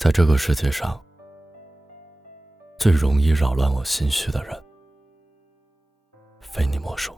在这个世界上，最容易扰乱我心绪的人，非你莫属。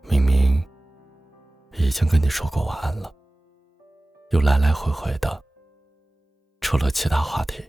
明明已经跟你说过晚安了，又来来回回的扯了其他话题。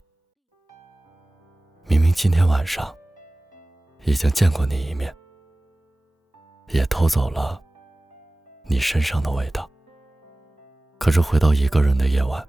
明明今天晚上已经见过你一面，也偷走了你身上的味道。可是回到一个人的夜晚，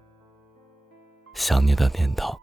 想你的念头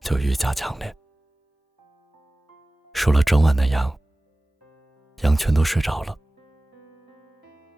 就愈加强烈。数了整晚的羊，羊全都睡着了，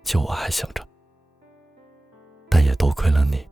就我还醒着。但也多亏了你，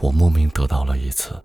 我莫名得到了一次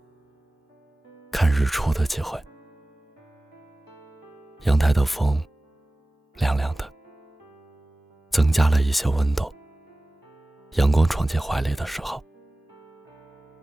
看日出的机会。阳台的风凉凉的，增加了一些温度。阳光闯进怀里的时候，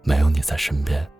没有你在身边，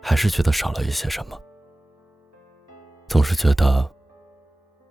还是觉得少了一些什么。总是觉得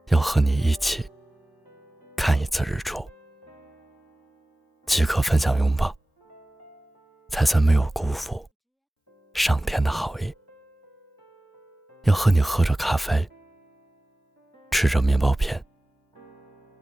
要和你一起看一次日出，即可分享拥抱，才算没有辜负上天的好意。要和你喝着咖啡，吃着面包片，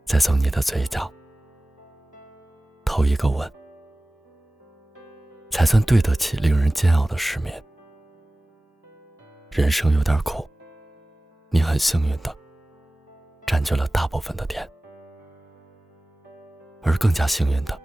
再走你的嘴角。偷一个吻，才算对得起令人煎熬的失眠。人生有点苦，你很幸运的占据了大部分的甜，而更加幸运的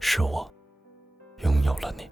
是我拥有了你。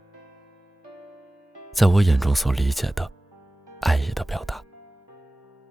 在我眼中所理解的爱意的表达，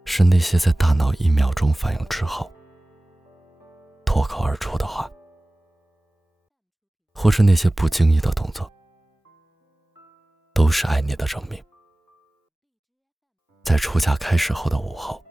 是那些在大脑一秒钟反应之后脱口而出的话。或是那些不经意的动作，都是爱你的证明。在出嫁开始后的午后，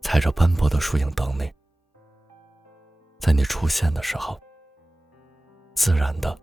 踩着斑驳的树影等你。在你出现的时候，自然的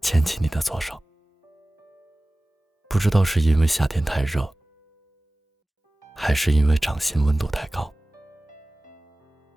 牵起你的左手。不知道是因为夏天太热，还是因为掌心温度太高，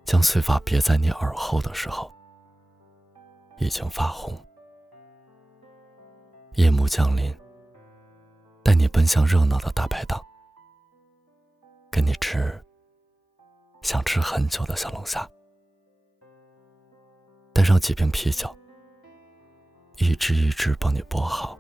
将碎发别在你耳后的时候。已经发红。夜幕降临，带你奔向热闹的大排档，跟你吃想吃很久的小龙虾，带上几瓶啤酒，一只一只帮你剥好，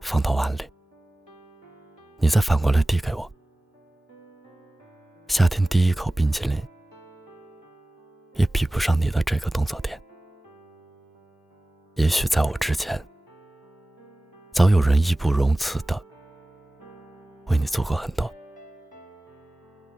放到碗里，你再反过来递给我。夏天第一口冰淇淋，也比不上你的这个动作甜。也许在我之前，早有人义不容辞的为你做过很多，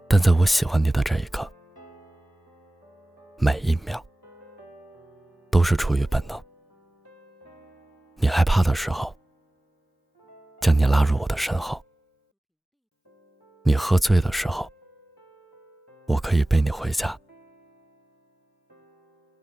但在我喜欢你的这一刻，每一秒都是出于本能。你害怕的时候，将你拉入我的身后；你喝醉的时候，我可以背你回家。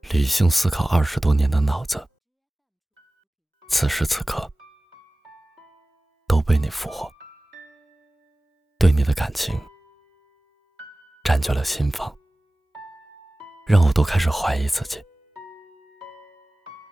理性思考二十多年的脑子。此时此刻，都被你俘获，对你的感情占据了心房，让我都开始怀疑自己。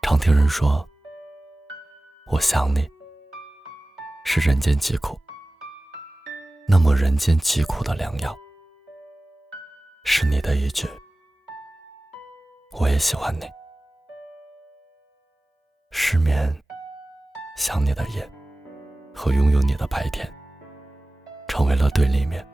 常听人说，我想你是人间疾苦，那么人间疾苦的良药，是你的一句“我也喜欢你”，失眠。想你的夜和拥有你的白天，成为了对立面。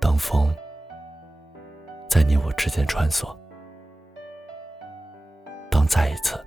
当风在你我之间穿梭，当再一次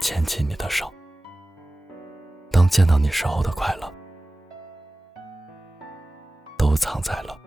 牵起你的手，当见到你时候的快乐，都藏在了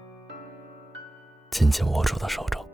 紧紧握住的手中。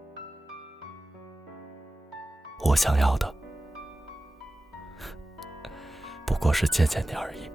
我想要的。不过是见见你而已。